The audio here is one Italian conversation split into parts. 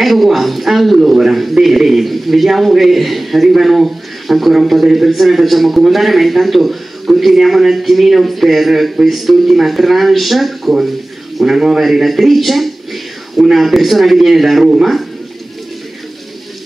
Ecco qua, allora, bene, bene, vediamo che arrivano ancora un po' delle persone, facciamo accomodare, ma intanto continuiamo un attimino per quest'ultima tranche con una nuova relatrice, una persona che viene da Roma,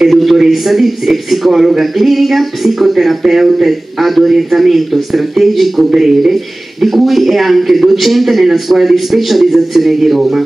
è dottoressa di, è psicologa clinica, psicoterapeuta ad orientamento strategico breve, di cui è anche docente nella scuola di specializzazione di Roma.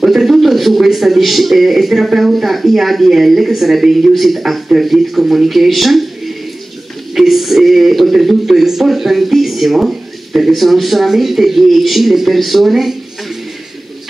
Oltretutto su questa eh, è terapeuta IADL, che sarebbe Induced After Deed Communication, che è oltretutto importantissimo perché sono solamente 10 le persone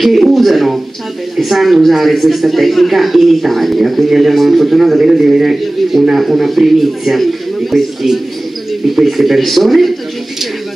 che usano e sanno usare questa tecnica in Italia, quindi abbiamo la fortuna davvero di avere una, una primizia di, questi, di, queste persone.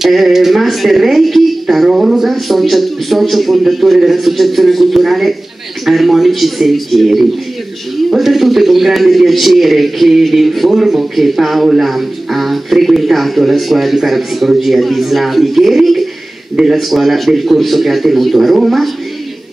Eh, Master Reiki, tarologa, socio, socio fondatore dell'Associazione Culturale Armonici Sentieri. Oltretutto è con grande piacere che vi informo che Paola ha frequentato la scuola di parapsicologia di Slavi Gehrig, della scuola, del corso che ha tenuto a Roma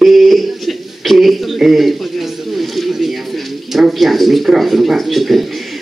e che eh, trocchiato il microfono qua,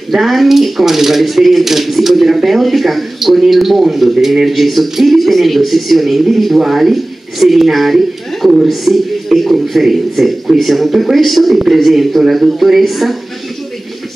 da anni coniuga l'esperienza psicoterapeutica con il mondo delle energie sottili tenendo sessioni individuali, seminari, corsi e conferenze. Qui siamo per questo, vi presento la dottoressa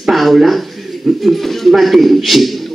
Paola Matteucci.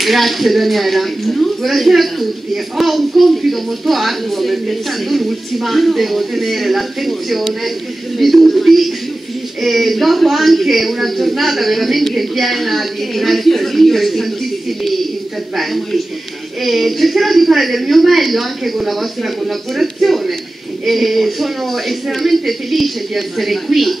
Grazie Daniela. Buonasera a tutti. Ho un compito molto arduo perché essendo l'ultima devo tenere l'attenzione di tutti e dopo anche una giornata veramente piena di diversi interessantissimi interventi e cercherò di fare del mio meglio anche con la vostra collaborazione e sono estremamente felice di essere qui,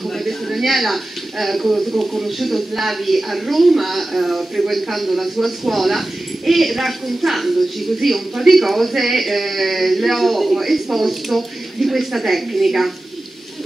come ha detto Daniela eh, ho conosciuto Slavi a Roma eh, frequentando la sua scuola e raccontandoci così un po' di cose eh, le ho esposto di questa tecnica.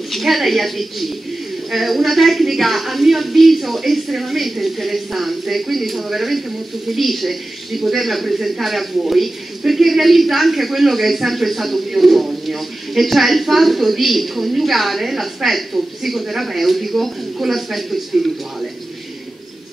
Che è dagli ADC eh, una tecnica a mio avviso estremamente interessante, quindi sono veramente molto felice di poterla presentare a voi, perché realizza anche quello che è sempre stato un mio sogno, e cioè il fatto di coniugare l'aspetto psicoterapeutico con l'aspetto spirituale.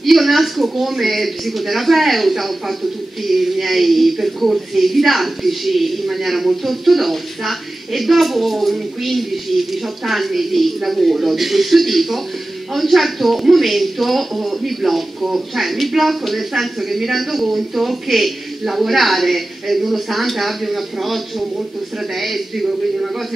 Io nasco come psicoterapeuta, ho fatto tutti i miei percorsi didattici in maniera molto ortodossa e dopo 15-18 anni di lavoro di questo tipo a un certo momento oh, mi blocco, cioè mi blocco nel senso che mi rendo conto che lavorare, eh, nonostante abbia un approccio molto strategico, quindi una cosa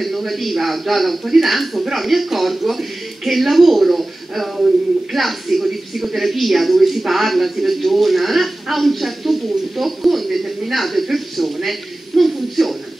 innovativa già da un po' di tempo, però mi accorgo che il lavoro eh, classico di psicoterapia dove si parla, si ragiona, a un certo punto con determinate persone non funziona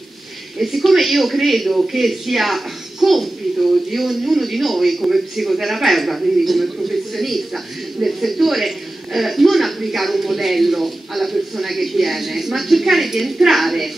e siccome io credo che sia compito di ognuno di noi come psicoterapeuta, quindi come professionista del settore, eh, non applicare un modello alla persona che viene, ma cercare di entrare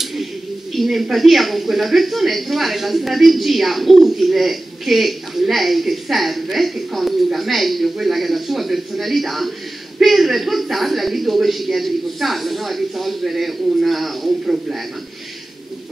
in empatia con quella persona e trovare la strategia utile che a lei che serve, che coniuga meglio quella che è la sua personalità, per portarla lì dove ci chiede di portarla, no? a risolvere una, un problema.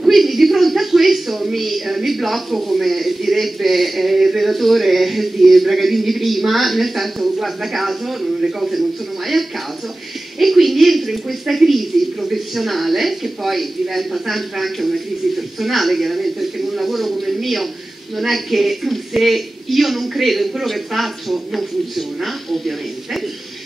Quindi di fronte a questo mi, eh, mi blocco, come direbbe eh, il relatore di Bragadini prima, nel senso guarda caso, non, le cose non sono mai a caso, e quindi entro in questa crisi professionale, che poi diventa sempre anche una crisi personale, chiaramente perché in un lavoro come il mio non è che se io non credo in quello che faccio non funziona, ovviamente,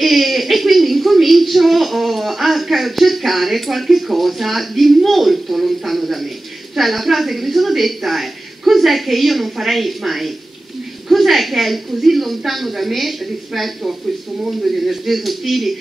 e, e quindi incomincio oh, a cercare qualche cosa di molto lontano da me. Cioè la frase che mi sono detta è cos'è che io non farei mai? Cos'è che è così lontano da me rispetto a questo mondo di energie sottili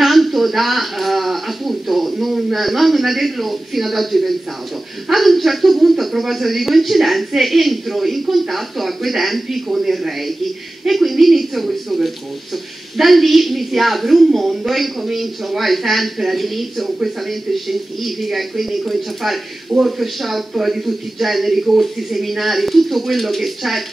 tanto da uh, appunto non, non, averlo fino ad oggi pensato. Ad un certo punto, a proposito di coincidenze, entro in contatto a quei tempi con il Reiki e quindi inizio questo percorso. Da lì mi si apre un mondo e incomincio poi sempre all'inizio con questa mente scientifica e quindi incomincio a fare workshop di tutti i generi, corsi, seminari, tutto quello che c'è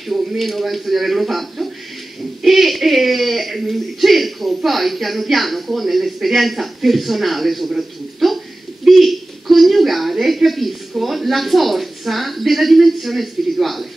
più o meno penso di averlo fatto e eh, cerco poi piano piano con l'esperienza personale soprattutto di coniugare, capisco, la forza della dimensione spirituale.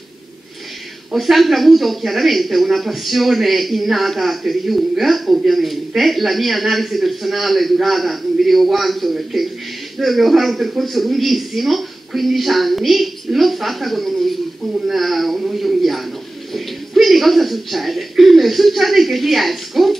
Ho sempre avuto chiaramente una passione innata per Jung, ovviamente, la mia analisi personale è durata non vi dico quanto perché dovevo fare un percorso lunghissimo, 15 anni, l'ho fatta con un, un, uno junghiano. Quindi cosa succede? succede che riesco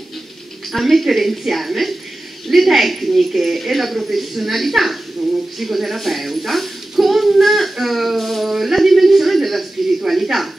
a mettere insieme le tecniche e la professionalità di uno psicoterapeuta con eh, la dimensione della spiritualità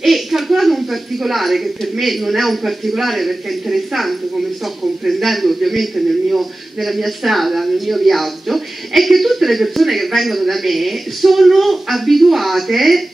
e calcolato un particolare che per me non è un particolare perché è interessante come sto comprendendo ovviamente nel mio, nella mia strada, nel mio viaggio è che tutte le persone che vengono da me sono abituate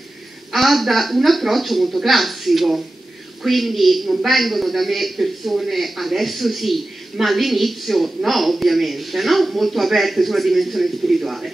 ad un approccio molto classico quindi non vengono da me persone adesso sì ma all'inizio no ovviamente no? molto aperte sulla dimensione spirituale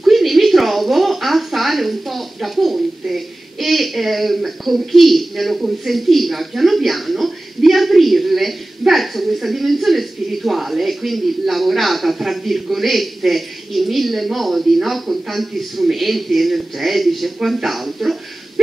quindi mi trovo a fare un po' da ponte e ehm, con chi me lo consentiva piano piano di aprirle verso questa dimensione spirituale, quindi lavorata tra virgolette in mille modi, no? con tanti strumenti energetici e quant'altro,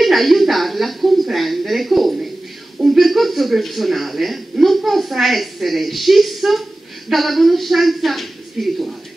per aiutarla a comprendere come un percorso personale non possa essere scisso dalla conoscenza spirituale.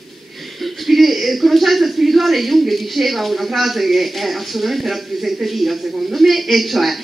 Eh, conoscenza spirituale Jung diceva una frase che è assolutamente rappresentativa secondo me e cioè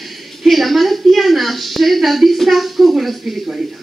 che la malattia nasce dal distacco con la spiritualità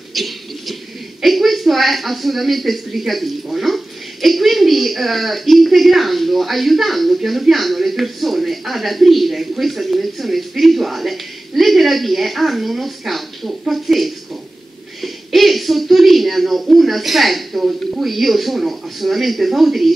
e questo è assolutamente esplicativo no? e quindi eh, integrando, aiutando piano piano le persone ad aprire questa dimensione spirituale le terapie hanno uno scatto pazzesco e sottolineano un aspetto di cui io sono assolutamente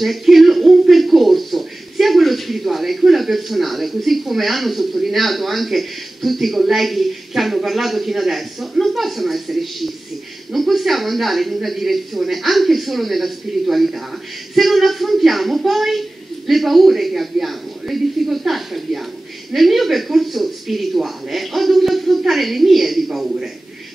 fautrice, che un percorso, sia quello spirituale che quello personale, così come hanno sottolineato anche tutti i colleghi che hanno parlato fino adesso, non possono essere scissi, non possiamo andare in una direzione anche solo nella spiritualità se non affrontiamo poi le paure che abbiamo, le difficoltà che abbiamo. Nel mio percorso spirituale ho dovuto affrontare le mie di paure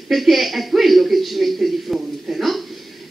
perché è quello che ci mette di fronte, no?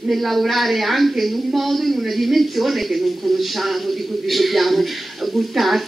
nel lavorare anche in un modo, in una dimensione che non conosciamo, di cui dobbiamo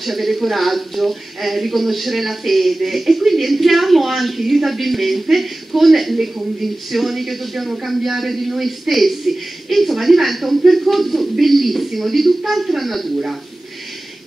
buttarci, avere coraggio, eh, riconoscere la fede e quindi entriamo anche inevitabilmente con le convinzioni che dobbiamo cambiare di noi stessi. Insomma diventa un percorso bellissimo, di tutt'altra natura.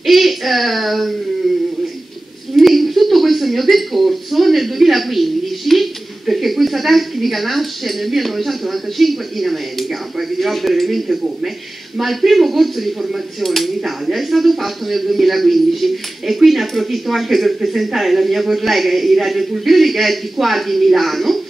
E ehm, in tutto questo mio percorso nel 2015 perché questa tecnica nasce nel 1995 in America, poi vi dirò brevemente come, ma il primo corso di formazione in Italia è stato fatto nel 2015 e qui ne approfitto anche per presentare la mia collega Irene Pulveri che è di qua di Milano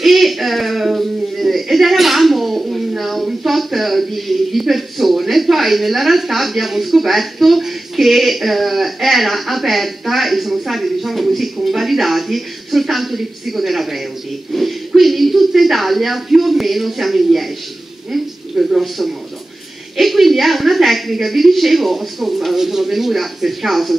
e, ehm, ed eravamo un, un tot di, di, persone, poi nella realtà abbiamo scoperto che eh, era aperta e sono stati diciamo così convalidati soltanto di psicoterapeuti. Quindi in tutta Italia più o meno siamo in 10, eh, grosso modo. E quindi è una tecnica, vi dicevo, sono venuta per caso,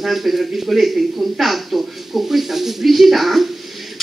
sempre tra virgolette, in contatto con questa pubblicità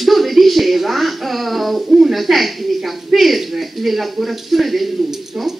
dove diceva uh, una tecnica per l'elaborazione del lutto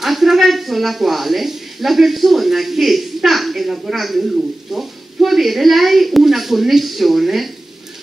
attraverso la quale la persona che sta elaborando il lutto può avere lei una connessione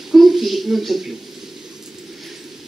con chi non c'è più.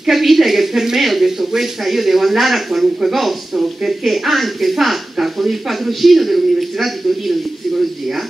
Capite che per me ho detto questa io devo andare a qualunque posto perché anche fatta con il patrocinio dell'Università di Torino di psicologia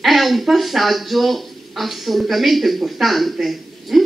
è un passaggio assolutamente importante. Mm?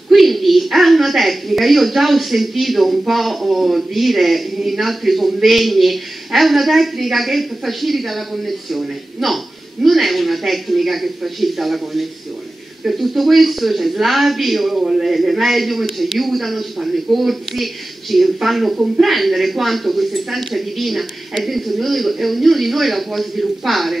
Quindi è una tecnica, io già ho sentito un po' oh, dire in altri convegni, è una tecnica che facilita la connessione. No, non è una tecnica che facilita la connessione. Per tutto questo c'è Slavi le, le medium ci aiutano, ci fanno i corsi, ci fanno comprendere quanto questa essenza divina è dentro di noi e ognuno di noi la può sviluppare,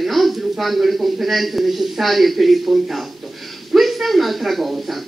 no? sviluppando le competenze necessarie per il contatto. Questa è un'altra cosa,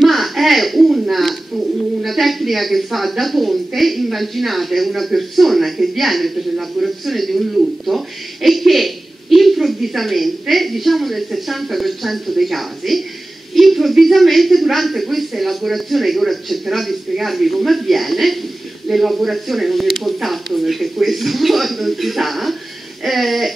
ma è una, una, tecnica che fa da ponte, immaginate una persona che viene per l'elaborazione di un lutto e che improvvisamente, diciamo nel 60% dei casi, improvvisamente durante questa elaborazione che ora cercherò di spiegarvi come avviene, l'elaborazione non il contatto perché questo non si sa, eh,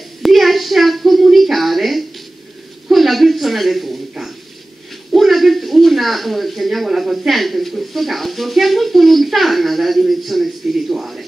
riesce a comunicare con la persona defunta. Una, una eh, chiamiamola paziente in questo caso, che è molto lontana dalla dimensione spirituale,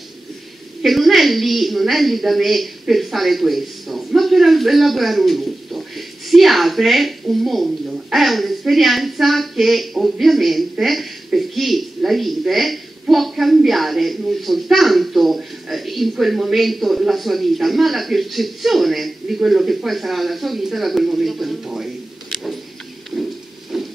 che non è lì, non è lì da me per fare questo, ma per elaborare un lutto. Si apre un mondo, è un'esperienza che ovviamente per chi la vive può cambiare non soltanto eh, in quel momento la sua vita, ma la percezione di quello che poi sarà la sua vita da quel momento in poi.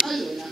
Allora,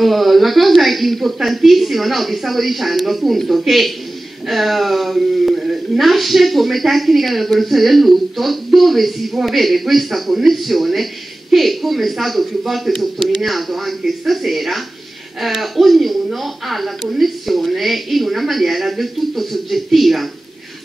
uh, la cosa importantissima, no, vi stavo dicendo appunto che uh, nasce come tecnica di elaborazione del lutto dove si può avere questa connessione che, come è stato più volte sottolineato anche stasera, eh, ognuno ha la connessione in una maniera del tutto soggettiva,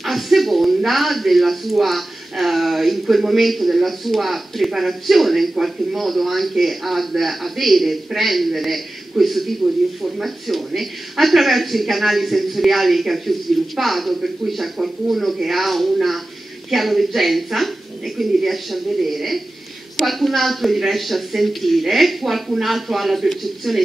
a seconda della sua, eh, in quel momento della sua preparazione, in qualche modo anche ad avere, prendere questo tipo di informazione attraverso i canali sensoriali che ha più sviluppato, per cui c'è qualcuno che ha una chiaroveggenza e quindi riesce a vedere qualcun altro riesce a sentire, qualcun altro ha la percezione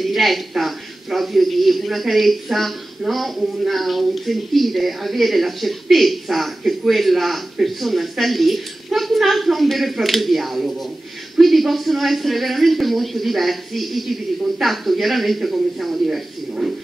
diretta proprio di una carezza, no? una, un sentire, avere la certezza che quella persona sta lì, qualcun altro ha un vero e proprio dialogo. Quindi possono essere veramente molto diversi i tipi di contatto, chiaramente come siamo diversi noi.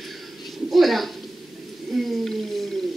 Ora, mh, mm,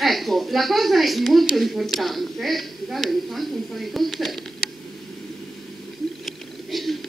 ecco, la cosa molto importante, scusate mi fa anche un po' di tosse,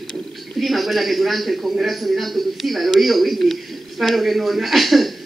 prima quella che durante il congresso di tanto tossiva ero io, quindi spero che non...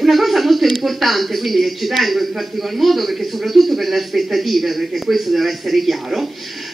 Una cosa molto importante, quindi che ci tengo in particolar modo, perché soprattutto per le aspettative, perché questo deve essere chiaro,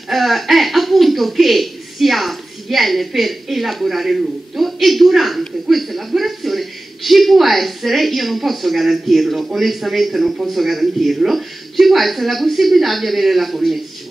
eh, è appunto che si, ha, si viene per elaborare il lutto e durante questa elaborazione ci può essere, io non posso garantirlo, onestamente non posso garantirlo, ci può essere la possibilità di avere la connessione.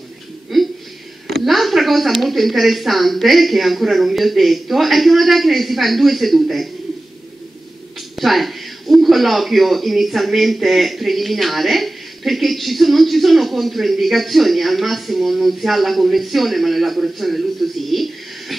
L'altra cosa molto interessante, che ancora non vi ho detto, è che una tecnica si fa in due sedute. Cioè, un colloquio inizialmente preliminare, perché ci sono, non ci sono controindicazioni, al massimo non si ha la connessione, ma l'elaborazione del lutto sì,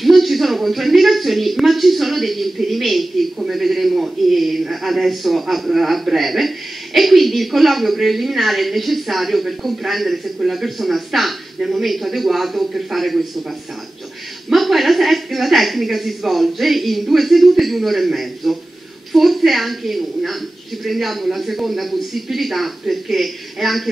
non ci sono controindicazioni, ma ci sono degli impedimenti, come vedremo in, adesso a, a, breve, e quindi il colloquio preliminare è necessario per comprendere se quella persona sta nel momento adeguato per fare questo passaggio. Ma poi la, la tecnica si svolge in due sedute di un'ora e mezzo, forse anche in una, ci prendiamo la seconda possibilità perché è anche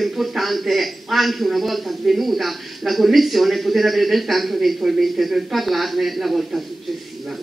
importante, anche una volta avvenuta la connessione, poter avere del tempo eventualmente per parlarne la volta successiva.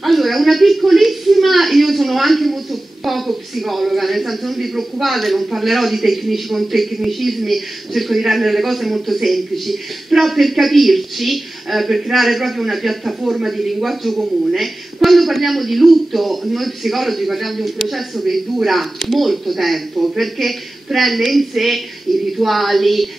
Allora, una piccolissima, io sono anche molto poco psicologa, nel senso non vi preoccupate, non parlerò di tecnici con tecnicismi, cerco di rendere le cose molto semplici, però per capirci, eh, per creare proprio una piattaforma di linguaggio comune, quando parliamo di lutto, noi psicologi parliamo di un processo che dura molto tempo, perché prende in sé i rituali,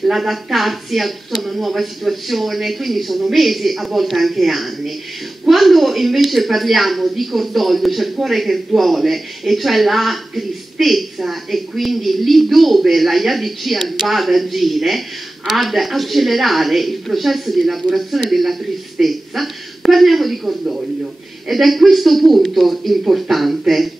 l'adattarsi a tutta una nuova situazione, quindi sono mesi, a volte anche anni. Quando invece parliamo di cordoglio, cioè il cuore che duole, e cioè la tristezza e quindi lì dove la IADC va ad agire, ad accelerare il processo di elaborazione della tristezza, parliamo di cordoglio ed è questo punto importante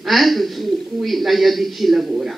eh, su cui la IADC lavora.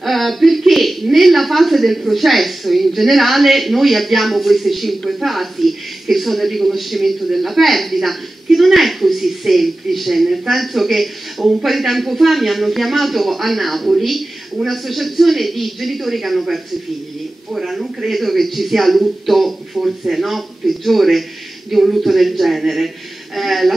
Uh, perché nella fase del processo in generale noi abbiamo queste cinque fasi che sono il riconoscimento della perdita, che non è così semplice, nel senso che un po' di tempo fa mi hanno chiamato a Napoli un'associazione di genitori che hanno perso i figli. Ora non credo che ci sia lutto, forse no, peggiore di un lutto del genere eh, la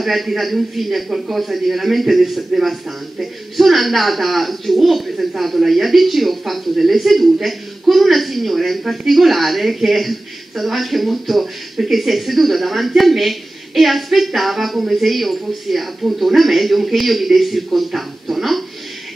perdita di un figlio è qualcosa di veramente devastante. Sono andata giù, ho presentato la IADC, ho fatto delle sedute con una signora in particolare che è stato anche molto, perché si è seduta davanti a me e aspettava come se io fossi appunto una medium che io gli dessi il contatto, no?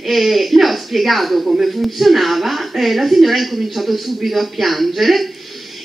E le ho spiegato come funzionava, eh, la signora ha incominciato subito a piangere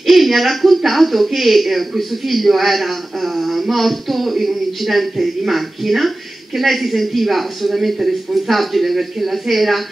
e mi ha raccontato che eh, questo figlio era uh, morto in un incidente di macchina, che lei si sentiva assolutamente responsabile perché la sera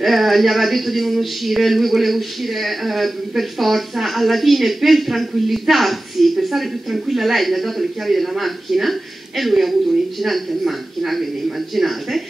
eh, gli aveva detto di non uscire, lui voleva uscire eh, per forza, alla fine per tranquillizzarsi, per stare più tranquilla lei gli ha dato le chiavi della macchina e lui ha avuto un incidente in macchina, quindi immaginate,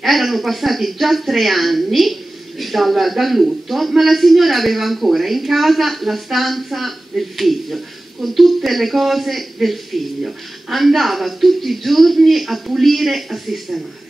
erano passati già tre anni dal, dal lutto, ma la signora aveva ancora in casa la stanza del figlio, con tutte le cose del figlio, andava tutti i giorni a pulire, a sistemare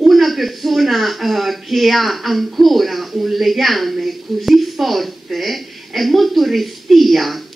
una persona uh, che ha ancora un legame così forte è molto restia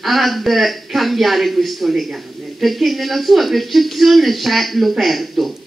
ad cambiare questo legame, perché nella sua percezione c'è lo perdo.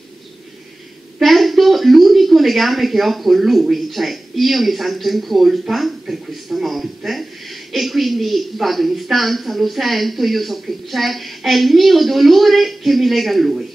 Perdo l'unico legame che ho con lui, cioè io mi sento in colpa per questa morte e quindi vado in stanza, lo sento, io so che c'è, è il mio dolore che mi lega a lui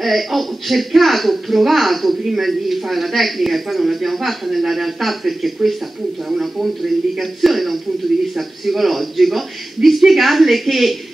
eh, ho cercato, provato prima di fare la tecnica e poi non l'abbiamo fatta nella realtà perché questa appunto è una controindicazione da un punto di vista psicologico, di spiegarle che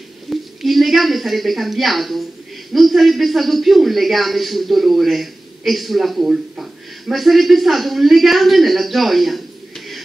il legame sarebbe cambiato, non sarebbe stato più un legame sul dolore e sulla colpa, ma sarebbe stato un legame nella gioia,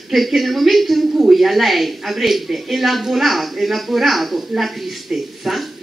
perché nel momento in cui a lei avrebbe elaborato, elaborato la tristezza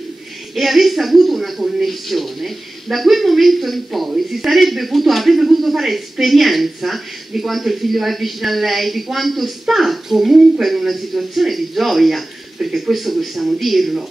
e avesse avuto una connessione, da quel momento in poi si sarebbe potuto, avrebbe potuto fare esperienza di quanto il figlio è vicino a lei, di quanto sta comunque in una situazione di gioia, perché questo possiamo dirlo.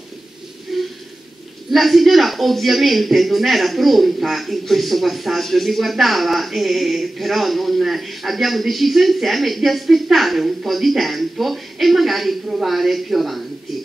La signora ovviamente non era pronta in questo passaggio, mi guardava, eh, però non, abbiamo deciso insieme di aspettare un po' di tempo e magari provare più avanti.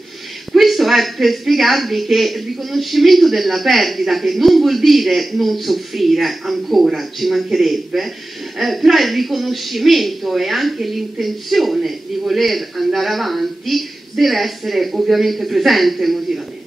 Questo è per spiegarvi che il riconoscimento della perdita, che non vuol dire non soffrire ancora, ci mancherebbe, eh, però il riconoscimento e anche l'intenzione di voler andare avanti deve essere ovviamente presente emotivamente.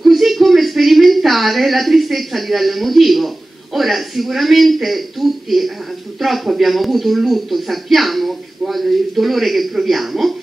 Così come sperimentare la tristezza a livello emotivo. Ora, sicuramente tutti eh, purtroppo abbiamo avuto un lutto, sappiamo il dolore che proviamo,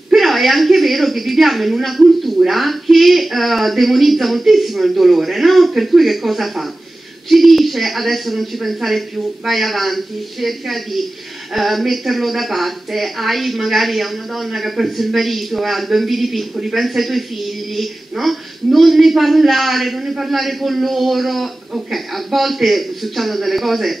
però è anche vero che viviamo in una cultura che uh, demonizza moltissimo il dolore, no? Per cui che cosa fa? Ci dice adesso non ci pensare più, vai avanti, cerca di uh, metterlo da parte, hai magari una donna che ha perso il marito, ha bambini piccoli, pensa ai tuoi figli, no? Non ne parlare, non ne parlare con loro, ok, a volte succedono delle cose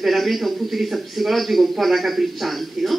veramente da un punto di vista psicologico un po' raccapriccianti, no?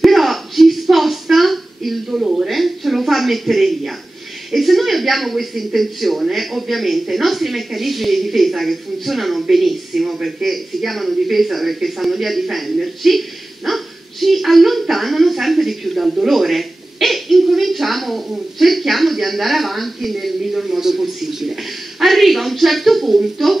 Però ci sposta il dolore, ce lo fa mettere via. E se noi abbiamo questa intenzione, ovviamente i nostri meccanismi di difesa che funzionano benissimo, perché si chiamano difesa perché stanno lì a difenderci, no? ci allontanano sempre di più dal dolore e incominciamo, cerchiamo di andare avanti nel miglior modo possibile. Arriva un certo punto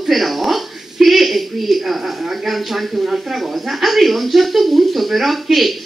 però che, e qui uh, aggancio anche un'altra cosa, arriva un certo punto però che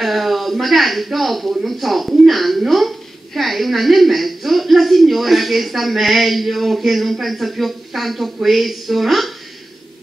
eh, magari dopo, non so, un anno, ok, un anno e mezzo, la signora che sta meglio, che non pensa più tanto a questo, no?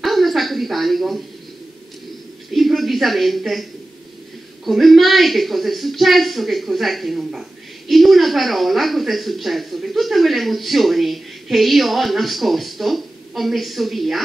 ha un attacco di panico, improvvisamente. Come mai? Che cosa è successo? Che cos'è che non va? In una parola, cosa è successo? Che tutte quelle emozioni che io ho nascosto, ho messo via,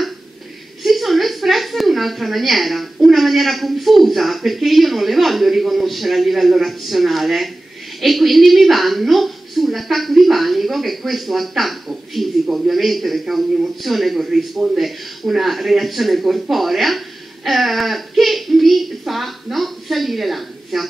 si sono espresse in un'altra maniera, una maniera confusa, perché io non le voglio riconoscere a livello razionale e quindi mi vanno sull'attacco di panico, che è questo attacco fisico ovviamente, perché a ogni emozione corrisponde una reazione corporea, eh, che mi fa no, salire l'ansia.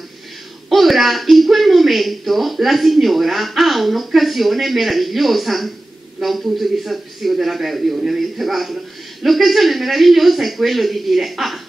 Ora, in quel momento la signora ha un'occasione meravigliosa, da un punto di vista psicoterapeutico ovviamente parlo, L'occasione meravigliosa è quello di dire, ah,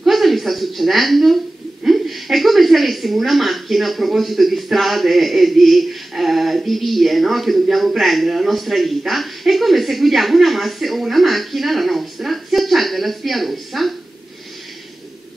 cosa mi sta succedendo? Mm? È come se avessimo una macchina a proposito di strade e di, eh, di vie no? che dobbiamo prendere nella nostra vita, è come se guidiamo una, una macchina, la nostra, si accende la spia rossa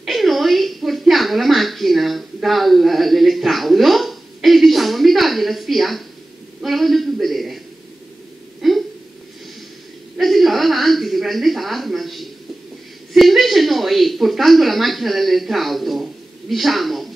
e noi portiamo la macchina dall'elettraudo e gli diciamo mi togli la spia? Non la voglio più vedere la si trova avanti, si prende i farmaci. Se invece noi, portando la macchina dell'entrauto, diciamo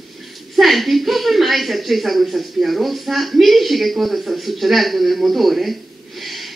Senti, come mai si è accesa questa spia rossa? Mi dici che cosa sta succedendo nel motore?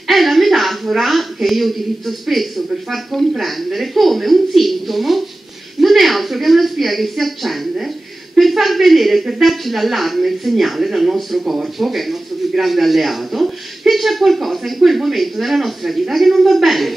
È la metafora che io utilizzo spesso per far comprendere come un sintomo non è altro che una spia che si accende per far vedere, per darci l'allarme, il segnale dal nostro corpo, che è il nostro più grande alleato, che c'è qualcosa in quel momento della nostra vita che non va bene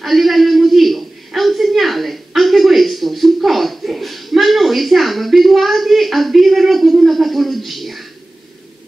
a livello emotivo. È un segnale, anche questo, sul corpo, ma noi siamo abituati a viverlo come una patologia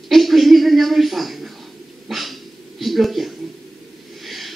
e quindi prendiamo il farmaco, bah, ci blocchiamo.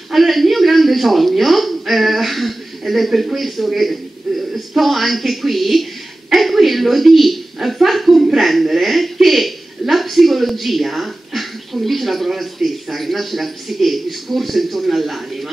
Allora il mio grande sogno, eh, ed è per questo che eh, sto anche qui, è quello di eh, far comprendere che la psicologia, come dice la parola stessa, che nasce da psiche, discorso intorno all'anima,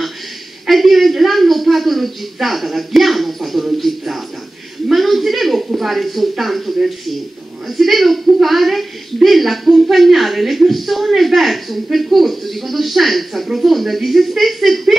l'hanno patologizzata, l'abbiamo patologizzata, ma non si deve occupare soltanto del sintomo, si deve occupare dell'accompagnare le persone verso un percorso di conoscenza profonda di se stesse per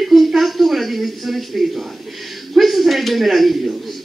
il contatto con la dimensione spirituale. Questo sarebbe meraviglioso.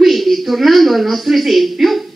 Quindi, tornando al nostro esempio,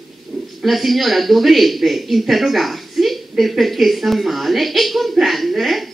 la signora dovrebbe interrogarsi del perché sta male e comprendere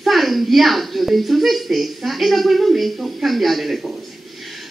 fare un viaggio dentro se stessa e da quel momento cambiare le cose.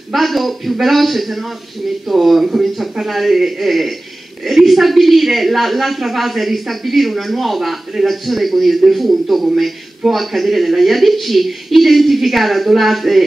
Vado più veloce, se no ci metto, comincio a parlare. Eh, ristabilire l'altra fase è ristabilire una nuova relazione con il defunto come può accadere nella IADC identificare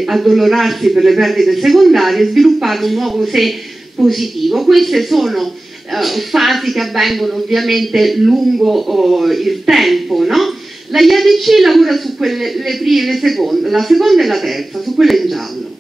addolorarsi per le perdite secondarie e sviluppare un nuovo sé positivo queste sono uh, fasi che avvengono ovviamente lungo oh, il tempo no? La IADC lavora su quelle, le prime, le seconde, la seconda e la terza, su quelle in giallo.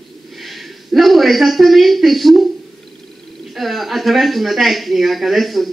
Lavora esattamente su, eh, attraverso una tecnica che adesso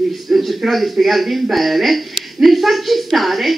cercherò di spiegarvi in breve, nel farci stare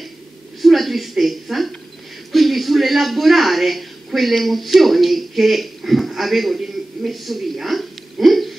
sulla tristezza, quindi sull'elaborare quelle emozioni che avevo messo via, hm?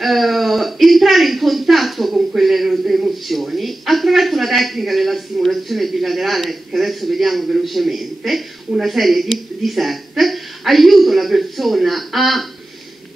Uh, entrare in contatto con quelle emozioni attraverso la tecnica della stimolazione bilaterale che adesso vediamo velocemente, una serie di, di set, aiuto la persona a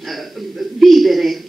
uh, vivere,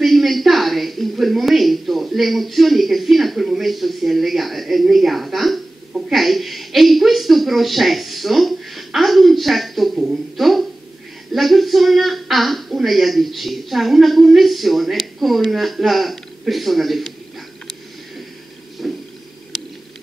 sperimentare in quel momento le emozioni che fino a quel momento si è, lega, negata, ok? E in questo processo, ad un certo punto, la persona ha una IADC, cioè una connessione con la persona defunta.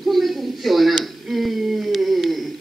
Come funziona? Mm.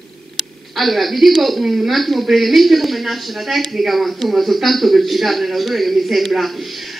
Allora, vi dico un attimo brevemente come nasce la tecnica, ma insomma soltanto per citarne l'autore che mi sembra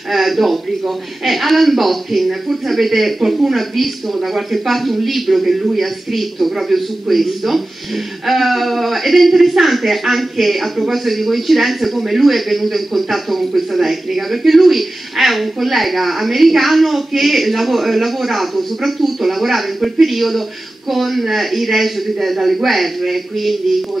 eh, d'obbligo. È Alan Botkin, forse avete, qualcuno ha visto da qualche parte un libro che lui ha scritto proprio su questo eh, ed è interessante anche a proposito di coincidenze come lui è venuto in contatto con questa tecnica, perché lui è un collega americano che ha lavorato soprattutto, lavorava in quel periodo con i residui dalle guerre, quindi con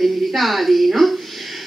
i militari, no?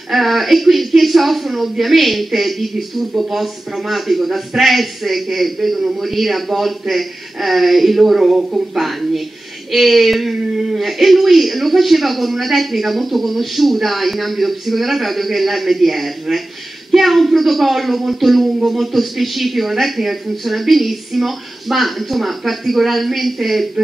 Uh, e quindi che soffrono ovviamente di disturbo post-traumatico da stress che vedono morire a volte uh, i loro compagni. E, um, e, lui lo faceva con una tecnica molto conosciuta in ambito psicoterapeutico che è l'MDR che ha un protocollo molto lungo, molto specifico, una tecnica che funziona benissimo, ma insomma particolarmente eh,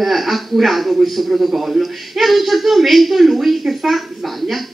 accurato questo protocollo. E ad un certo momento lui che fa? Sbaglia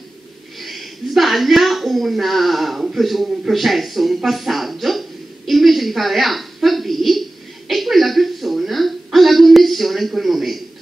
sbaglia una, un, un processo, un passaggio, invece di fare A fa B e quella persona ha la connessione in quel momento.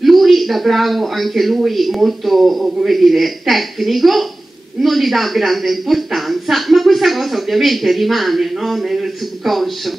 Lui, da bravo anche lui molto, come dire, tecnico, non gli dà grande importanza, ma questa cosa ovviamente rimane no, nel subconscio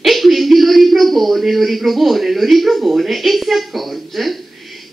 e quindi lo ripropone, lo ripropone, lo ripropone e si accorge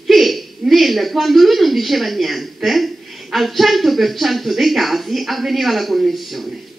che nel, quando lui non diceva niente, al 100% dei casi avveniva la connessione.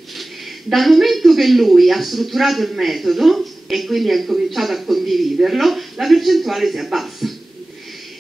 Dal momento che lui ha strutturato il metodo e quindi ha cominciato a condividerlo, la percentuale si abbassa.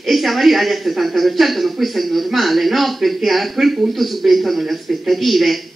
E siamo arrivati al 70%, ma questo è normale, no? Perché a quel punto subentrano le aspettative.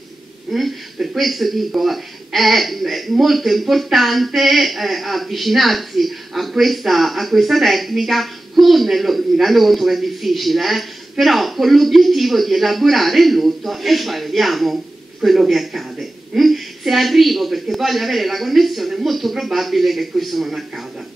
Mm? Per questo dico, è molto importante eh, avvicinarsi a questa, a questa tecnica con, mi rendo conto che è difficile, eh, però con l'obiettivo di elaborare il lutto e poi vediamo quello che accade. Mm? Se arrivo perché voglio avere la connessione è molto probabile che questo non accada.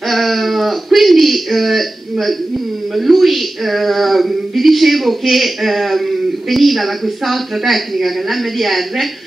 Uh, quindi uh, lui uh, vi dicevo che ehm, veniva da quest'altra tecnica che è l'MDR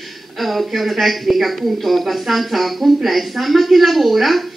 che è una tecnica appunto abbastanza complessa ma che lavora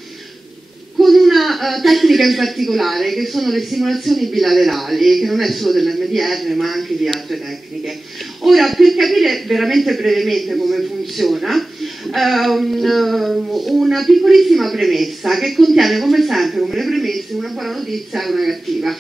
con una uh, tecnica in particolare che sono le simulazioni bilaterali, che non è solo dell'MDR ma anche di altre tecniche. Ora, per capire veramente brevemente come funziona, um, una piccolissima premessa che contiene come sempre, come le premesse, una buona notizia e una cattiva.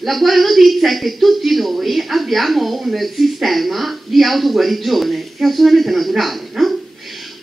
La buona notizia è che tutti noi abbiamo un sistema di autoguarigione che è assolutamente naturale, no?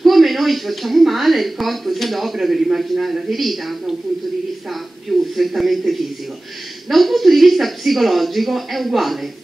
Come noi ci facciamo male, il corpo si adopera per rimarginare la ferita da un punto di vista più strettamente fisico. Da un punto di vista psicologico è uguale.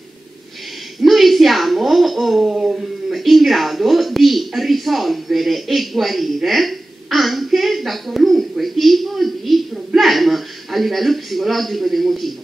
Noi siamo oh, in grado di risolvere e guarire anche da qualunque tipo di problema a livello psicologico ed emotivo.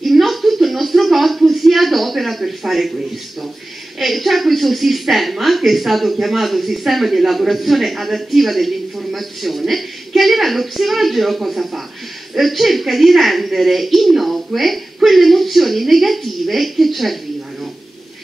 Il no, tutto il nostro corpo si adopera per fare questo e c'è questo sistema che è stato chiamato sistema di elaborazione adattiva dell'informazione che a livello psicologico cosa fa? Eh, cerca di rendere innocue quelle emozioni negative che ci arrivano.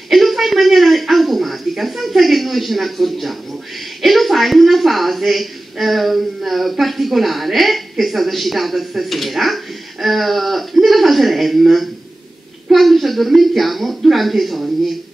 E lo fa in maniera automatica senza che noi ce ne accorgiamo. E lo fa in una fase ehm, particolare che è stata citata stasera eh, nella fase REM quando ci addormentiamo durante i sogni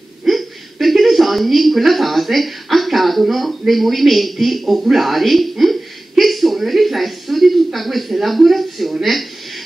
perché nei sogni in quella fase accadono dei movimenti oculari mh, hm, che sono il riflesso di tutta questa elaborazione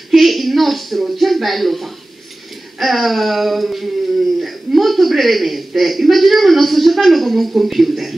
che il nostro cervello fa. Uh, molto brevemente, immaginiamo il nostro cervello come un computer.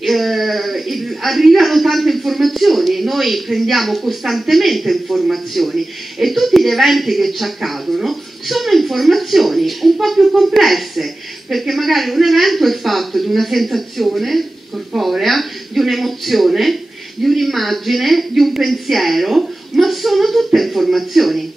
Uh, arrivano tante informazioni, noi prendiamo costantemente informazioni e tutti gli eventi che ci accadono sono informazioni un po' più complesse, perché magari un evento è fatto di una sensazione corporea, di un'emozione, di un'immagine, di un pensiero, ma sono tutte informazioni.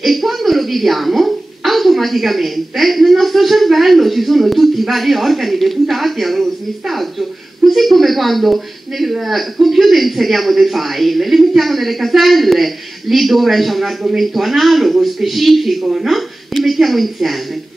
E quando lo viviamo, automaticamente nel nostro cervello ci sono tutti i vari organi deputati allo smistaggio, così come quando nel computer inseriamo dei file, li mettiamo nelle caselle, lì dove c'è un argomento analogo, specifico, no? li mettiamo insieme.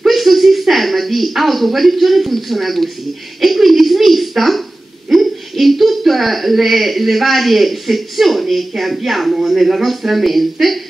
Questo sistema di autoguarigione funziona così e quindi smista hm, in tutte le, le varie sezioni che abbiamo nella nostra mente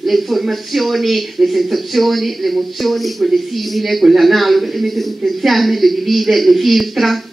le informazioni, le sensazioni, le emozioni, quelle simili, quelle analoghe, le mette tutte insieme, le divide, le filtra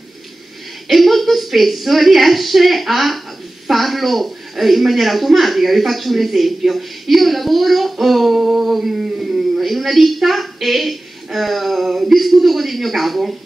e molto spesso riesce a farlo eh, in maniera automatica. Vi faccio un esempio. Io lavoro oh, in una ditta e eh, discuto con il mio capo.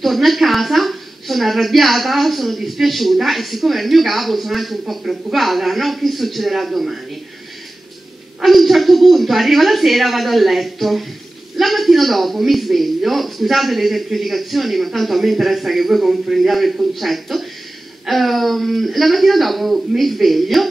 Torno a casa, sono arrabbiata, sono dispiaciuta e siccome è il mio capo sono anche un po' preoccupata, no? Che succederà domani? Ad un certo punto arriva la sera, vado a letto. La mattina dopo mi sveglio, scusate le semplificazioni, ma tanto a me interessa che voi comprendiate il concetto. Um, la mattina dopo mi sveglio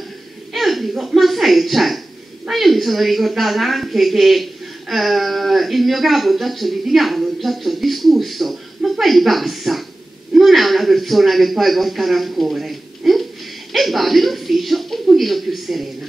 e dico, ma sai che c'è? Ma io mi sono ricordata anche che uh, il mio capo già ci ho litigato, già ci ho discusso, ma poi gli passa. Non è una persona che poi porta rancore. Eh? E vado in ufficio un pochino più serena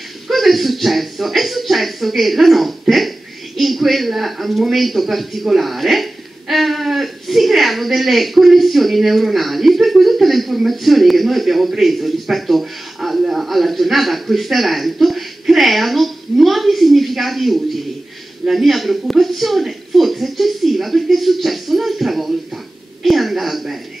Cosa è successo? È successo che la notte, in quel momento particolare, eh, si creano delle connessioni neuronali per cui tutte le informazioni che noi abbiamo preso rispetto alla, alla giornata, a questo evento, creano nuovi significati utili. La mia preoccupazione forse eccessiva perché è successo un'altra volta e è andata bene.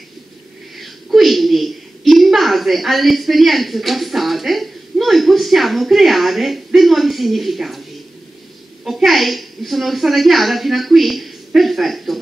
Quindi, in base alle esperienze passate, noi possiamo creare dei nuovi significati. Ok? Sono stata chiara fino a qui? Perfetto.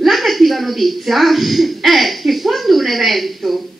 La cattiva notizia è che quando un evento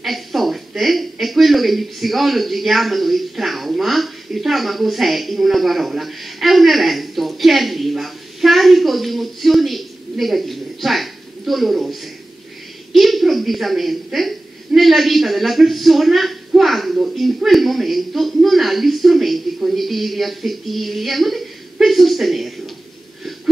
è forte, è quello che gli psicologi chiamano il trauma, il trauma cos'è in una parola? È un evento che arriva carico di emozioni negative, cioè dolorose. Improvvisamente nella vita della persona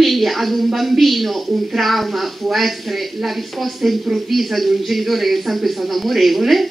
quindi ad un bambino un trauma può essere la risposta improvvisa di un genitore che è sempre stato amorevole,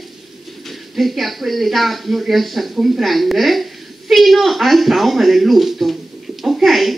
quell'età non riesce a comprendere, fino al trauma del lutto. Ok?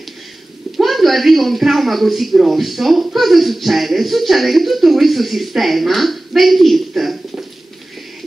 Quando arriva un trauma così grosso, cosa succede? Succede che tutto questo sistema tilt.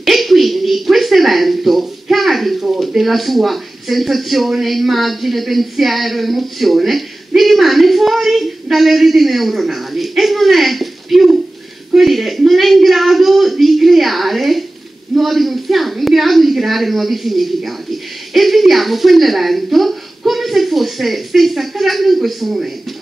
E quindi questo evento carico della sua sensazione, immagine, pensiero, emozione, vi rimane fuori dalle reti neuronali e non è più, come dire, non è in grado di creare nuovi, non siamo in grado di creare nuovi significati e viviamo quell'evento come se fosse, stesse accadendo in questo momento.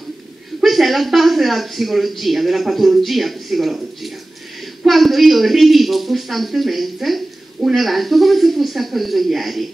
Questa è la base della psicologia, della patologia psicologica. Quando io rivivo costantemente un evento come se fosse accaduto ieri.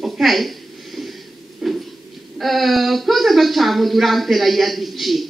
Ok? Uh, cosa facciamo durante la IADC?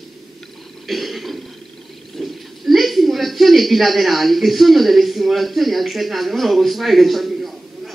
Le simulazioni bilaterali, che sono delle simulazioni alternate, non lo posso fare che ho il microfono, però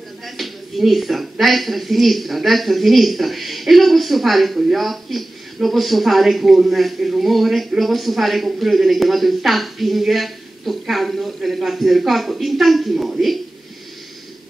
una destra, sinistra, destra, sinistra, destra, sinistra, e lo posso fare con gli occhi, lo posso fare con il rumore, lo posso fare con quello che viene chiamato il tapping, toccando delle parti del corpo, in tanti modi.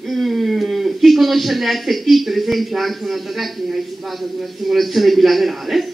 Mm, chi conosce l'EFT per esempio ha anche un'altra tecnica che si basa sulla simulazione bilaterale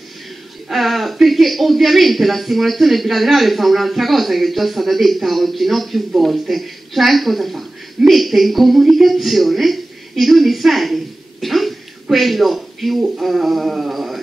uh, perché ovviamente la simulazione bilaterale fa un'altra cosa che è già stata detta oggi no? più volte cioè cosa fa? mette in comunicazione i due emisferi no? Quello più uh,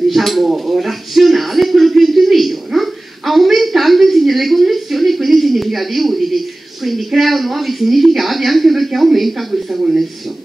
diciamo razionale e quello più intuitivo no? aumentando le connessioni e quindi i significati utili quindi crea nuovi significati anche perché aumenta questa connessione.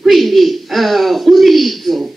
Quindi eh, utilizzo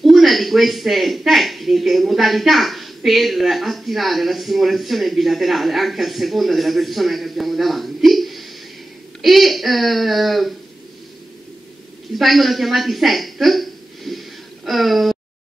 una di queste tecniche, modalità per attivare la simulazione bilaterale anche a seconda della persona che abbiamo davanti e eh, vengono chiamati set eh,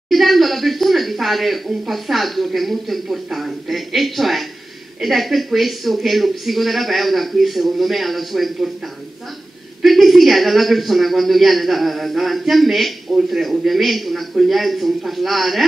chiedendo alla persona di fare un passaggio che è molto importante e cioè ed è per questo che lo psicoterapeuta qui secondo me ha la sua importanza perché si chiede alla persona quando viene da, davanti a me, oltre ovviamente un'accoglienza, un parlare,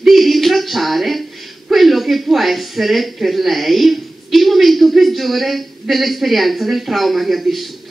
di rintracciare quello che può essere per lei il momento peggiore dell'esperienza, del trauma che ha vissuto.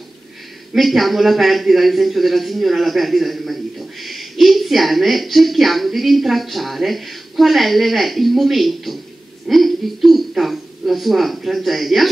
Mettiamo la perdita, ad esempio, della signora, la perdita del marito. Insieme cerchiamo di rintracciare qual è il momento hm, di tutta la sua tragedia,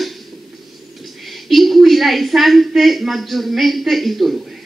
in cui lei sente maggiormente il dolore.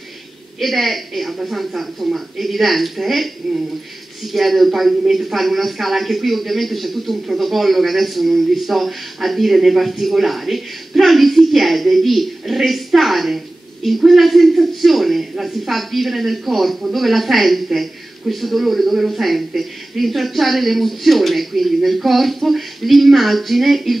Ed è, è abbastanza insomma, evidente, mh, mm, si chiede poi di fare una scala, anche qui ovviamente c'è tutto un protocollo che adesso non vi sto a dire nei particolari, però gli si chiede di restare in quella sensazione, la si fa vivere nel corpo, dove la sente, questo dolore dove lo sente, rintracciare l'emozione quindi nel corpo, l'immagine, il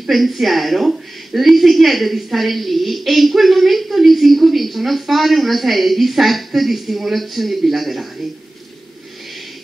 pensiero, gli si chiede di stare lì e in quel momento gli si incominciano a fare una serie di set di stimolazioni bilaterali.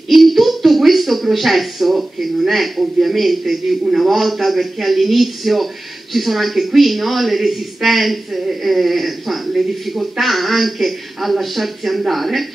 In tutto questo processo, che non è ovviamente di una volta perché all'inizio ci sono anche qui no? le resistenze, eh, le difficoltà anche a lasciarsi andare,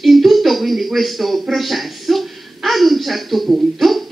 in tutto quindi questo processo, ad un certo punto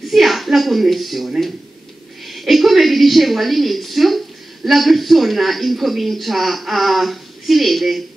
si ha la connessione. E come vi dicevo all'inizio, la persona incomincia a... si vede.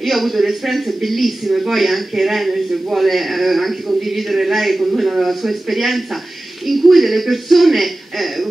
Io ho avuto delle esperienze bellissime, poi anche Irene se vuole eh, anche condividere lei con noi la, la sua esperienza, in cui delle persone, eh,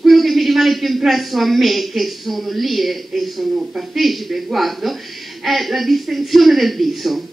quello che mi rimane più impresso a me, che sono lì e, e sono partecipe e guardo, è la distensione del viso.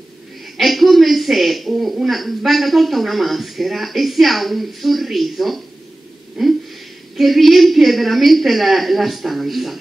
È come se una, venga tolta una maschera e si ha un sorriso hm, che riempie veramente la, la stanza.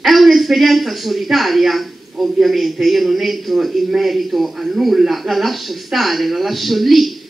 È un'esperienza solitaria, ovviamente, io non entro in merito a nulla, la lascio stare, la lascio lì.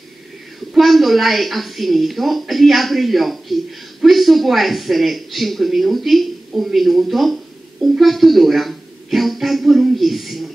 Quando lei ha finito, riapre gli occhi. Questo può essere 5 minuti, un minuto, un quarto d'ora che è un tempo lunghissimo.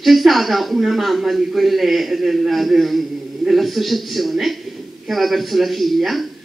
C'è stata una mamma di quelle della, dell'associazione che aveva perso la figlia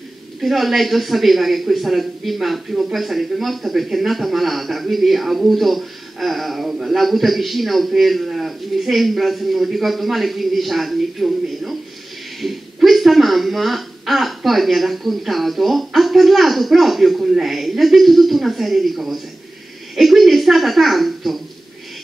però lei già sapeva che questa bimba prima o poi sarebbe morta perché è nata malata, quindi ha avuto, uh, l'ha avuta vicina per, uh, mi sembra, se non ricordo male, 15 anni più o meno. Questa mamma ha, poi mi ha raccontato, ha parlato proprio con lei, le ha detto tutta una serie di cose e quindi è stata tanto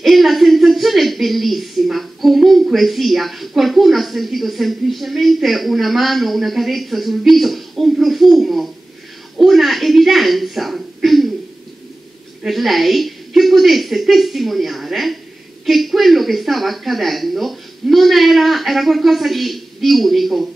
e la sensazione è bellissima, comunque sia, qualcuno ha sentito semplicemente una mano, una carezza sul viso, un profumo, una evidenza per lei che potesse testimoniare che quello che stava accadendo non era, era qualcosa di, di unico,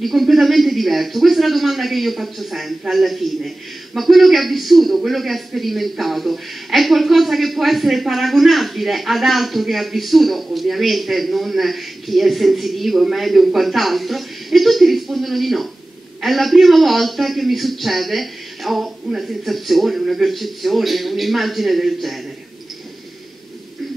di completamente diverso. Questa è la domanda che io faccio sempre alla fine. Ma quello che ha vissuto, quello che ha sperimentato, è qualcosa che può essere paragonabile ad altro che ha vissuto, ovviamente non chi è sensitivo, medio o quant'altro, e tutti rispondono di no. È la prima volta che mi succede, ho una sensazione, una percezione, un'immagine del genere.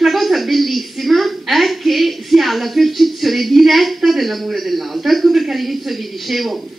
L'altra cosa bellissima è che si ha la percezione diretta dell'amore dell'altro. Ecco perché all'inizio vi dicevo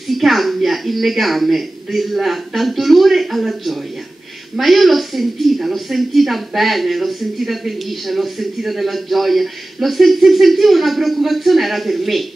si cambia il legame del, dal dolore alla gioia. Ma io l'ho sentita, l'ho sentita bene, l'ho sentita felice, l'ho sentita della gioia, se, se sentivo una preoccupazione era per me.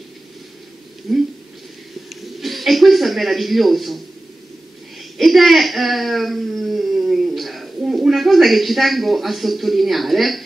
Mm? E questo è meraviglioso. Ed è ehm, una cosa che ci tengo a sottolineare,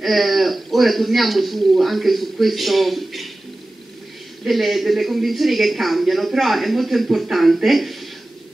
eh, ora torniamo su, anche su questo delle, delle, convinzioni che cambiano, però è molto importante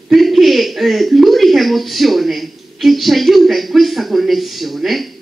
perché eh, l'unica emozione che ci aiuta in questa connessione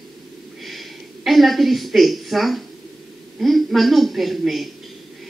è la tristezza, hm? ma non per me,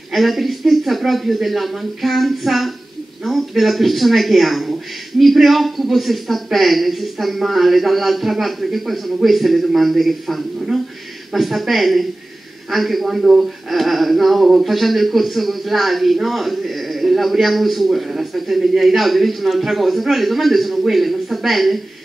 è la tristezza proprio della mancanza no? della persona che amo. Mi preoccupo se sta bene, se sta male, dall'altra parte, perché poi sono queste le domande che fanno, no? Ma sta bene? Anche quando eh, no, facendo il corso con Slavi no, eh, lavoriamo sull'aspetto di medialità, ovviamente un'altra cosa, però le domande sono quelle, ma sta bene?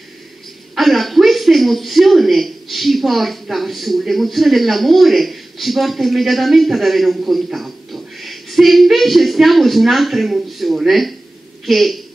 Allora, questa emozione ci porta su, l'emozione dell'amore ci porta immediatamente ad avere un contatto. Se invece stiamo su un'altra emozione, che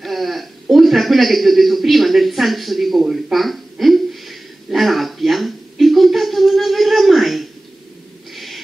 eh, oltre a quella che vi ho detto prima, del senso di colpa, hm, la rabbia, il contatto non avverrà mai.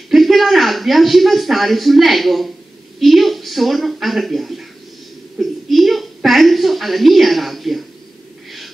Perché la rabbia ci fa stare sull'ego. Io sono arrabbiata. Quindi io penso alla mia rabbia.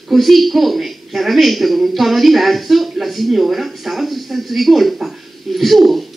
Così come, chiaramente con un tono diverso, la signora stava sul senso di colpa, il suo,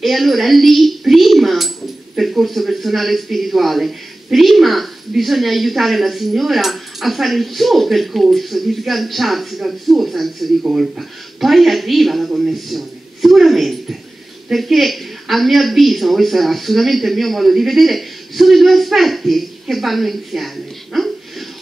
e allora lì, prima percorso personale e spirituale, prima bisogna aiutare la signora a fare il suo percorso, di sganciarsi dal suo senso di colpa, poi arriva la connessione, sicuramente, perché a mio avviso, questo è assolutamente il mio modo di vedere, sono i due aspetti che vanno insieme. No?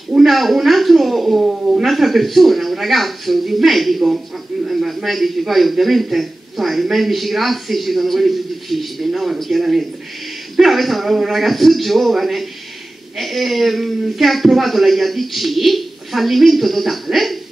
Una, un altro, un'altra persona, un ragazzo un medico, medici poi ovviamente i medici classici sono quelli più difficili, no? chiaramente. Però questo è un ragazzo giovane ehm, che ha provato la IADC, fallimento totale,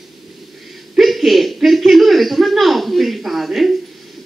perché? Perché lui ha detto ma no, per il padre,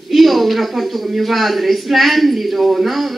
io ho un rapporto con mio padre splendido, no?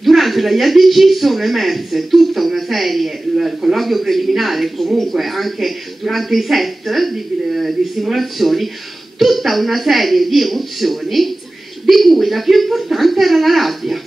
durante la IADC sono emerse tutta una serie, il colloquio preliminare e comunque anche durante i set di, di simulazioni, tutta una serie di emozioni di cui la più importante era la rabbia.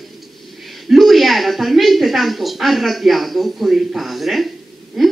Lui era talmente tanto arrabbiato con il padre hm,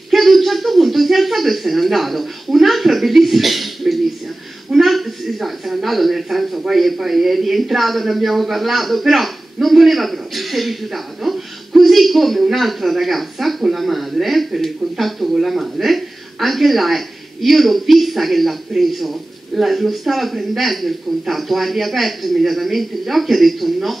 che ad un certo punto si è alzato e se n'è andato. Un'altra bellissima, bellissima, un'altra, se n'è andato nel senso poi, poi è rientrato, ne abbiamo parlato, però non voleva proprio, si è rifiutato, così come un'altra ragazza con la madre, per il contatto con la madre, anche là io l'ho vista che l'ha preso lo stava prendendo il contatto, ha riaperto immediatamente gli occhi e ha detto no,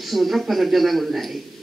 sono troppo arrabbiata con lei.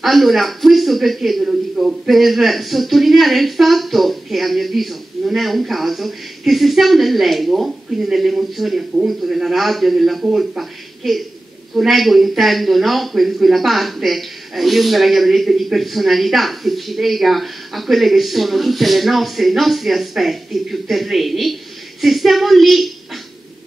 Allora, questo perché ve lo dico? Per sottolineare il fatto che a mio avviso non è un caso, che se siamo nell'ego, quindi nelle emozioni appunto, della rabbia, della colpa, che con ego intendo no? quella parte, eh, io me la chiamerebbe di personalità, che ci lega a quelle che sono tutti i nostri aspetti più terreni, se stiamo lì,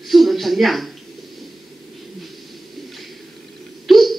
su non ci andiamo.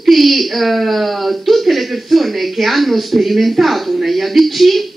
tutti, eh, tutte le persone che hanno sperimentato una IADC eh,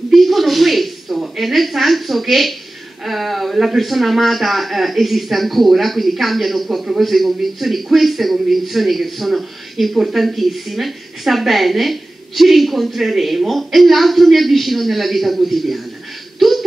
dicono questo, e nel senso che Uh, la persona amata uh, esiste ancora, quindi cambiano qua a proposito di convinzioni, queste convinzioni che sono importantissime, sta bene, ci rincontreremo e l'altro mi avvicino nella vita quotidiana.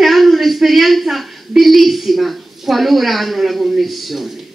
Tutte hanno un'esperienza bellissima qualora hanno la connessione.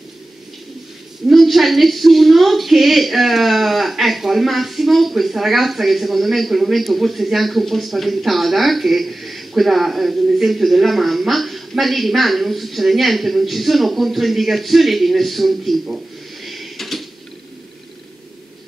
Non c'è nessuno che, eh, ecco, al massimo questa ragazza che secondo me in quel momento forse si è anche un po' spaventata, che quella eh, dell'esempio della mamma, ma lì rimane, non succede niente, non ci sono controindicazioni di nessun tipo.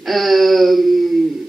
Ehm,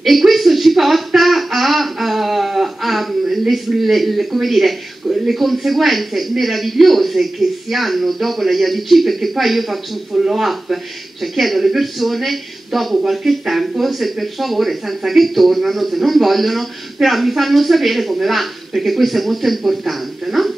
e questo ci porta a, a, a le, le, dire, le conseguenze meravigliose che si hanno dopo la IADC, perché poi io faccio un follow up, cioè chiedo alle persone dopo qualche tempo se per favore, senza che tornano, se non vogliono, però mi fanno sapere come va, perché questo è molto importante. No?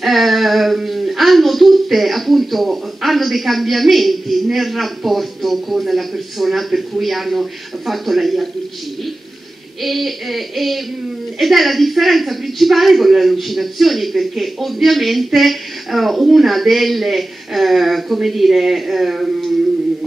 Ehm, hanno tutte appunto hanno dei cambiamenti nel rapporto con la persona per cui hanno fatto la IAPC e, e, e, ed è la differenza principale con le allucinazioni perché ovviamente eh, una delle eh, come dire ehm,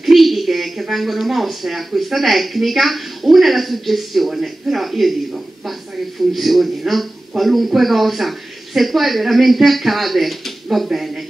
critiche che vengono mosse a questa tecnica una è la suggestione però io dico basta che funzioni no? qualunque cosa se poi veramente accade va bene.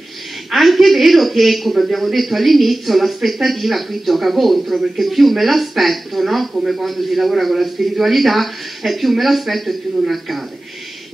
Anche vero che, come abbiamo detto all'inizio, l'aspettativa qui gioca contro, perché più me l'aspetto, no? come quando si lavora con la spiritualità, eh, più me l'aspetto e più non accade.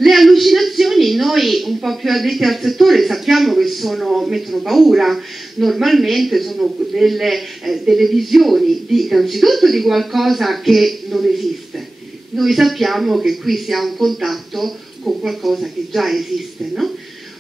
Le allucinazioni, noi un po' più addetti al settore sappiamo che sono, mettono paura, normalmente sono delle, eh, delle visioni di, innanzitutto di qualcosa che non esiste. Noi sappiamo che qui si ha un contatto con qualcosa che già esiste, no?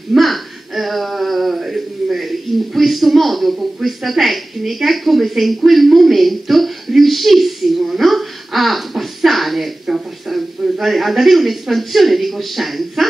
ma eh, in questo modo, con questa tecnica, è come se in quel momento riuscissimo no? a passare, ad avere un'espansione di coscienza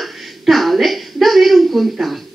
tale da avere un contatto?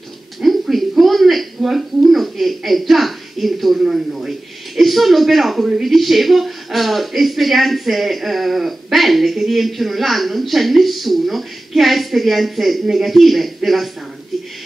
Quindi con qualcuno che è già intorno a noi. E sono però, come vi dicevo, eh, esperienze eh, belle che riempiono l'anno, non c'è nessuno che ha esperienze negative, devastanti.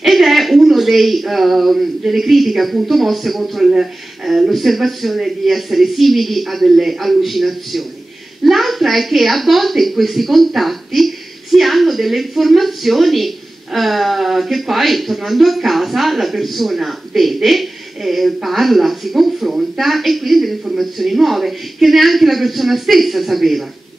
Ed è una uh, delle critiche appunto mosse contro uh, l'osservazione di essere simili a delle allucinazioni. L'altra è che a volte in questi contatti si hanno delle informazioni uh, che poi tornando a casa la persona vede eh, parla, si confronta e quindi delle informazioni nuove che neanche la persona stessa sapeva.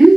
Mm?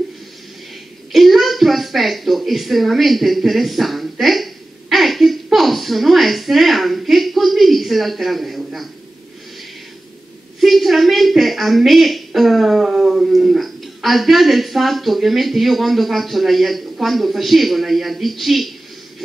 E l'altro aspetto estremamente interessante è che possono essere anche condivise dal terapeuta. Sinceramente a me, ehm, al di là del fatto, ovviamente io quando, la, quando facevo la IADC,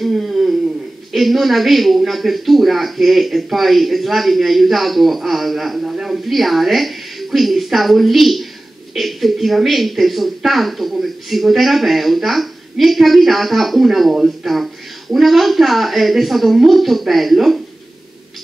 mh, mm, e non avevo un'apertura che poi Slavi mi ha aiutato ad ampliare, quindi stavo lì effettivamente soltanto come psicoterapeuta, mi è capitata una volta. Una volta ed è stato molto bello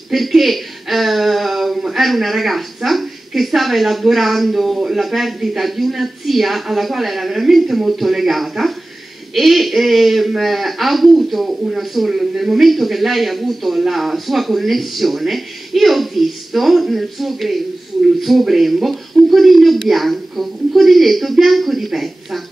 perché eh, era una ragazza che stava elaborando la perdita di una zia alla quale era veramente molto legata e ehm, ha avuto una sola, nel momento che lei ha avuto la sua connessione, io ho visto suo sul suo grembo un coniglio bianco, un coniglietto bianco di pezza.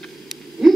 Mm?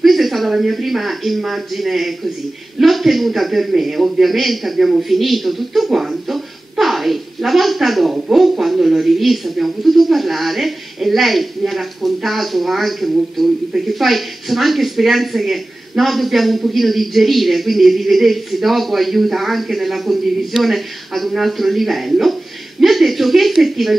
Questa è stata la mia prima immagine così. L'ho tenuta per me, ovviamente abbiamo finito tutto quanto, poi la volta dopo, quando l'ho rivista, abbiamo potuto parlare e lei mi ha raccontato anche molto, perché poi sono anche esperienze che no, dobbiamo un pochino digerire, quindi rivedersi dopo aiuta anche nella condivisione ad un altro livello. Mi ha detto che effettiva, e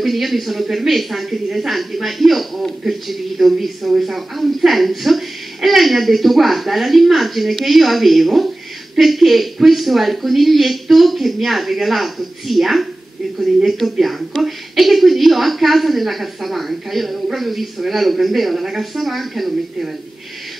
quindi io mi sono permessa anche di dire, senti, ma io ho percepito, ho visto questo, ha un senso? E lei mi ha detto, guarda, era l'immagine che io avevo perché questo è il coniglietto che mi ha regalato zia, il coniglietto bianco, e che quindi io ho a casa nella cassavanca, io l'avevo proprio visto che lei lo prendeva dalla cassavanca e lo metteva lì.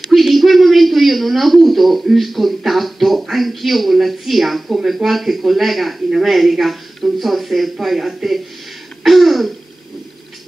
Quindi in quel momento io non ho avuto il contatto, anch'io con la zia, come qualche collega in America, non so se poi a te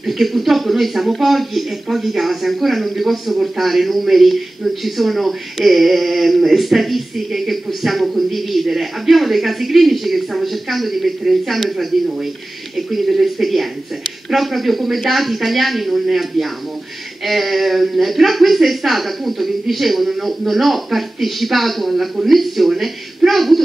perché purtroppo noi siamo pochi e pochi casi, ancora non vi posso portare numeri, non ci sono eh, statistiche che possiamo condividere. Abbiamo dei casi clinici che stiamo cercando di mettere insieme fra di noi e quindi delle esperienze, però proprio come dati italiani non ne abbiamo. Eh, però questa è stata appunto, vi dicevo, non ho, non ho partecipato alla connessione, però ho avuto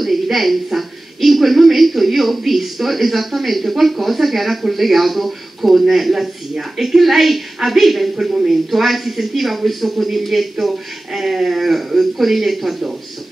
un'evidenza in quel momento io ho visto esattamente qualcosa che era collegato con la zia e che lei aveva in quel momento, eh, si sentiva questo coniglietto, eh, coniglietto addosso.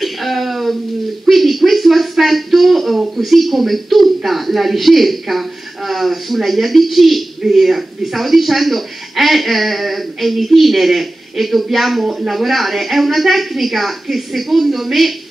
Uh, quindi questo aspetto, uh, così come tutta la ricerca uh, sulla IADC, vi, vi, stavo dicendo, è, eh, è in itinere e dobbiamo lavorare. È una tecnica che secondo me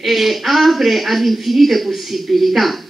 eh, apre ad infinite possibilità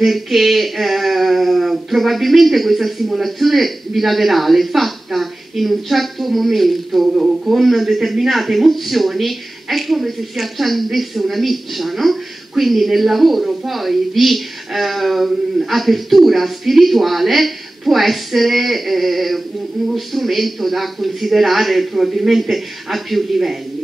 perché eh, probabilmente questa stimolazione bilaterale fatta in un certo momento con determinate emozioni è come se si accendesse una miccia, no? quindi nel lavoro poi di eh, apertura spirituale può essere eh, uno strumento da considerare probabilmente a più livelli.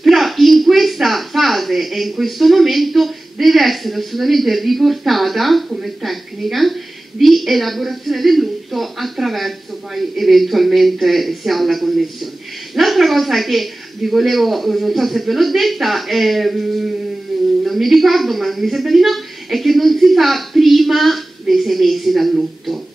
Però in questa fase e in questo momento deve essere assolutamente riportata come tecnica di elaborazione del lutto attraverso poi eventualmente si ha la connessione. L'altra cosa che vi volevo, non so se ve l'ho detta, ehm, non mi ricordo ma mi sembra di no, è che non si fa prima dei sei mesi dal lutto.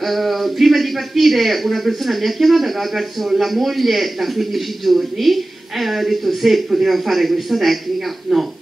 Uh, prima di partire una persona mi ha chiamato, aveva perso la moglie da 15 giorni e aveva detto se poteva fare questa tecnica, no.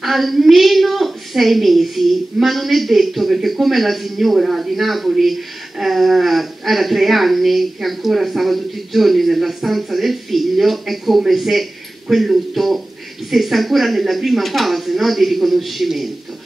Almeno sei mesi, ma non è detto perché come la signora di Napoli eh, era tre anni che ancora stava tutti i giorni nella stanza del figlio, è come se quel lutto stesse ancora nella prima fase no, di riconoscimento.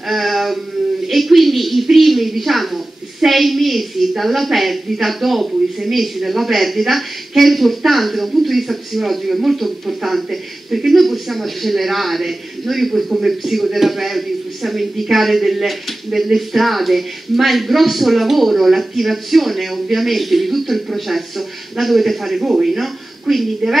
Um, e quindi i primi diciamo sei mesi dalla perdita, dopo i sei mesi dalla perdita, che è importante da un punto di vista psicologico, è molto importante, perché noi possiamo accelerare, noi come psicoterapeuti possiamo indicare delle, delle strade, ma il grosso lavoro, l'attivazione ovviamente di tutto il processo la dovete fare voi, no? Quindi deve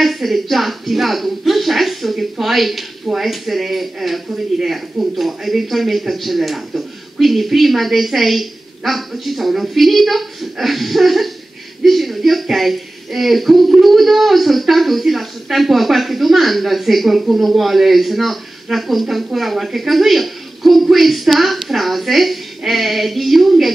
essere già attivato un processo che poi può essere, eh, come dire, appunto, eventualmente accelerato. Quindi prima dei sei no, ci sono, ho finito, 10 minuti, ok. Eh, concludo soltanto così lascio tempo a qualche domanda se qualcuno vuole, se no racconto ancora qualche caso io, con questa frase eh, di Jung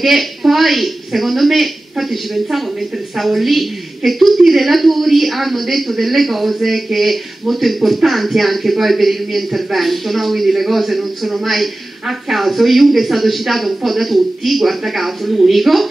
che poi secondo me, infatti ci pensavo mentre stavo lì, che tutti i relatori hanno detto delle cose che molto importanti anche poi per il mio intervento, no? quindi le cose non sono mai a caso, Jung è stato citato un po' da tutti, guarda caso l'unico,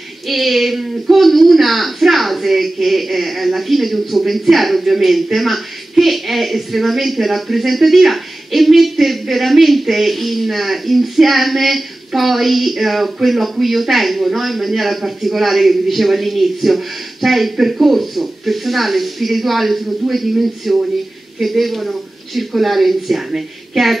e, mm, con una frase che è alla fine di un suo pensiero ovviamente, ma che è estremamente rappresentativa e mette veramente in, insieme poi eh, quello a cui io tengo no? in maniera particolare che vi dicevo all'inizio, cioè il percorso personale e spirituale sono due dimensioni che devono circolare insieme, che è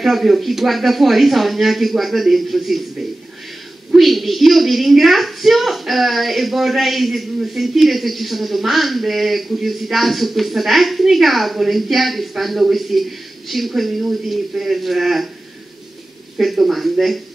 proprio chi guarda fuori sogna, chi guarda dentro si sveglia. Quindi io vi ringrazio eh, e vorrei sentire se ci sono domande, curiosità su questa tecnica, volentieri spendo questi 5 minuti per, eh, per domande.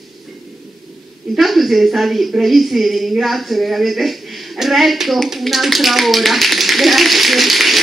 Intanto siete stati bravissimi, vi ringrazio che avete retto un'altra ora. Grazie.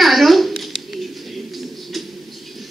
chiaro?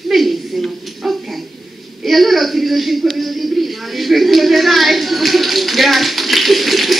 Benissimo, ok. E allora ho finito 5 minuti prima, mi perdonerai?